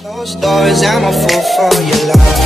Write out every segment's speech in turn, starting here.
Doors, I'm a fool for your love.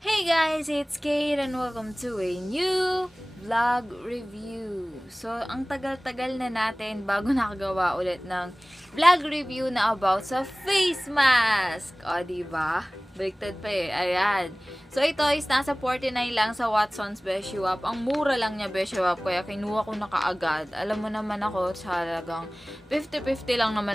Hey guys, it's Kate and welcome to a new vlog review. So, ang tagal-tagal na natin bago nakagawa ulit ng vlog review na about sa face mask. O, diba? Baliktad pa eh. Ayan. So, ito is nasa 49 lang sa Watson's Best Shop. Ang mura lang niya Best Shop, kaya kinuha ko na kaagad. Alam mo naman ako, sa halagang 50-50 lang naman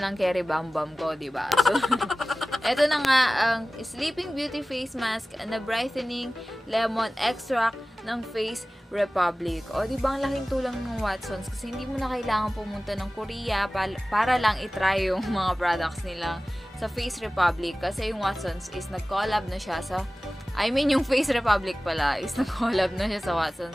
ang carry bam bam ko, diba? So, Ito na nga ang Sleeping Beauty Face Mask na Brightening Lemon Extract ng Face Republic. O, di ba ang laking tulong ng Watsons? Kasi hindi mo na kailangan pumunta ng Korea pa- para lang itry yung mga products nila sa Face Republic. Kasi yung Watsons is nag-collab na siya sa... I mean, yung Face Republic pala is nag-collab na siya sa Watsons.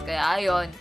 Kaya, ayun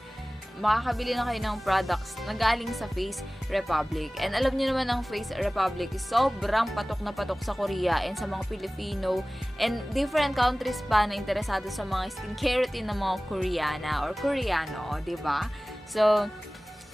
makakabili na kayo ng products na galing sa Face Republic. And alam niyo naman ang Face Republic sobrang patok na patok sa Korea and sa mga Pilipino and different countries pa na interesado sa mga skincare routine ng mga Koreana or Koreano, di ba? So,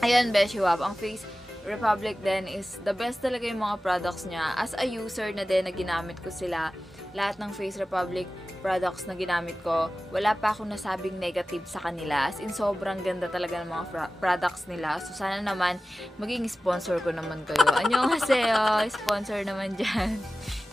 ayan, Beshiwap, ang Face Republic din is the best talaga yung mga products niya. As a user na din na ginamit ko sila, lahat ng Face Republic products na ginamit ko, wala pa akong nasabing negative sa kanila. As in, sobrang ganda talaga ng mga products nila. So, sana naman, maging sponsor ko naman kayo. Annyeonghaseyo! Sponsor naman dyan.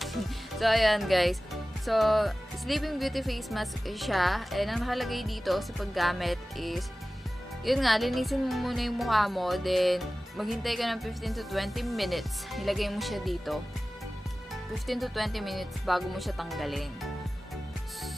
so, ayan guys. So, Sleeping Beauty Face Mask siya. And ang nakalagay dito sa paggamit is, yun nga, linisin mo muna yung mukha mo. Then, maghintay ka ng 15 to 20 minutes. Ilagay mo siya dito. 15 to 20 minutes bago mo siya tanggalin.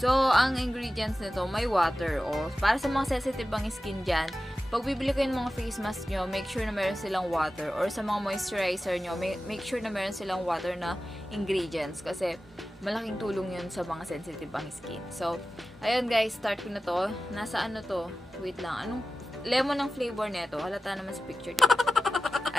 So, ang ingredients nito, may water. O, para sa mga sensitive ang skin dyan, pag bibili kayo ng mga face mask nyo, make sure na meron silang water. Or sa mga moisturizer nyo, make, sure na meron silang water na ingredients. Kasi, malaking tulong yun sa mga sensitive ang skin. So, ayun guys, start ko na to. Nasa ano to? Wait lang, anong lemon ang flavor nito? Halata naman sa picture dito.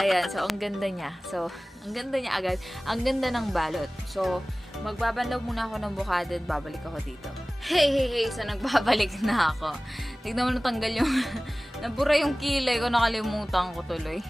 Ayan, so ang ganda niya. So, ang ganda niya agad. Ang ganda ng balot. So, magbabanlaw muna ako ng bukada at babalik ako dito. Hey, hey, hey! So, nagbabalik na ako. Tignan mo natanggal yung... nabura yung kilay ko. Nakalimutan ko tuloy.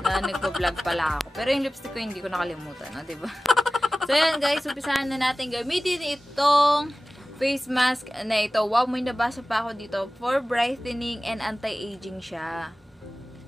Na nagpa-vlog pala ako. Pero yung lipstick ko hindi ko nakalimutan. No? Diba? so, ayan guys. Umpisahan na natin gamitin itong face mask na ito. Wow, may nabasa pa ako dito. For brightening and anti-aging siya.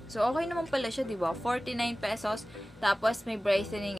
So, okay naman pala siya, di ba? 49 pesos. Tapos, may brightening